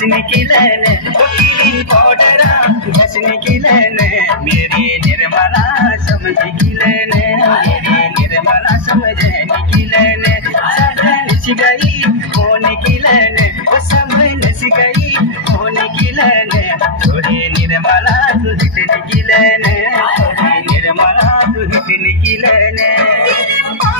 निकिलन हंसने घस निकिलन मेरी निर्मला समझ किलन मेरी निर्मला समझ निकिलन वो नच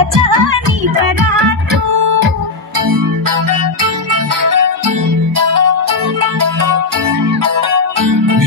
Yeah, बना तू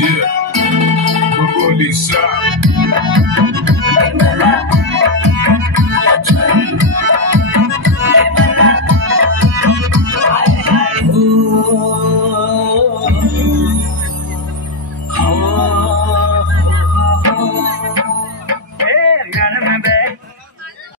Yeah, Police.